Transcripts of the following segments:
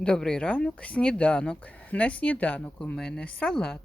Добрий ранок, сніданок. На сніданок у мене салат.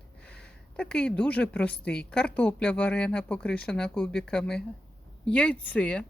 Такий дуже простий. Картопля варена, покришена кубиками, яйце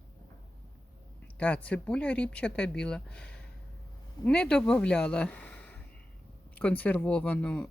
та цибуля ріпчата біла. Не додавала консервовану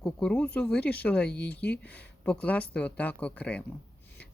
кукурузу, вирішила її покласти отак окремо.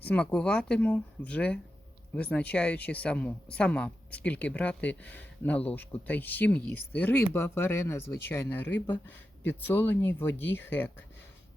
Смакуватиму вже визначаючи саму, сама, скільки брати на ложку та й чим їсти. Риба варена, звичайна риба, підсоленій воді хек.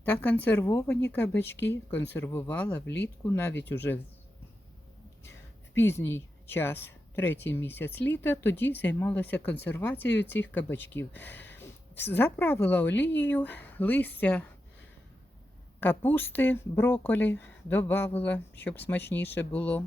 Та консервовані кабачки консервувала влітку, навіть уже в пізній час, третій місяць літа, тоді займалася консервацією цих кабачків. Заправила олією, листя капусти, броколі додавала, щоб смачніше було.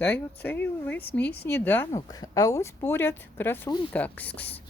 Та й оцей весь мій сніданок. А ось поряд красунька. Кс-кс.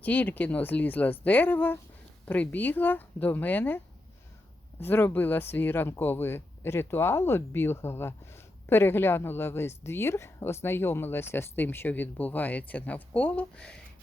Тільки но злізла з дерева, прибігла до мене, зробила свій ранковий ритуал, оббігала, переглянула весь двір, ознайомилася з тим, що відбувається навколо,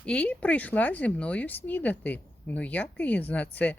і прийшла зі мною снідати. Ну, як її за це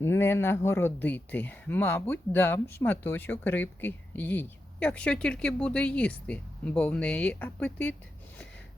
не нагородити? Мабуть, дам шматочок рибки їй, якщо тільки буде їсти, бо в неї апетит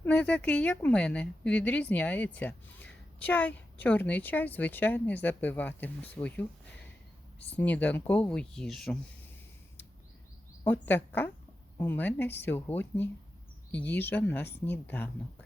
не такий, як в мене, відрізняється. Чай, чорний чай, звичайний, запиватиму свою сніданкову їжу. От така у мене сьогодні їжа на сніданок.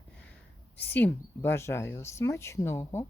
Всім бажаю смачного,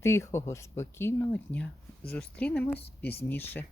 тихого, спокійного дня. Зустрінемось пізніше.